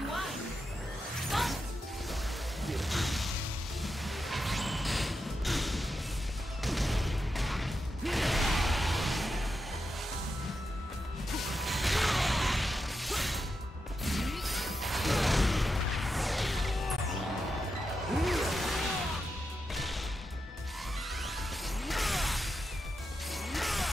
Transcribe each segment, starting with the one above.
Round one.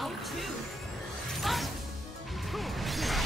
Round two. Fight!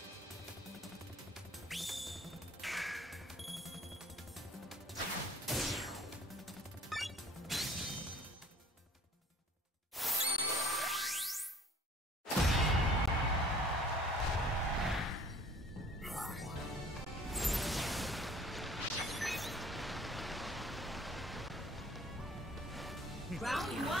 Round one.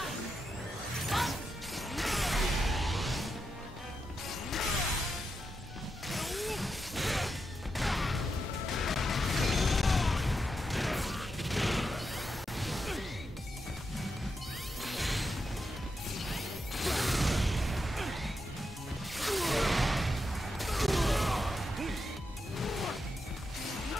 Fight!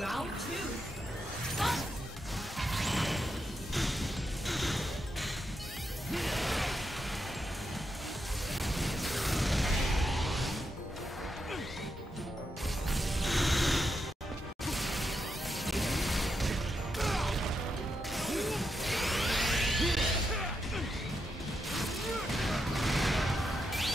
Round two.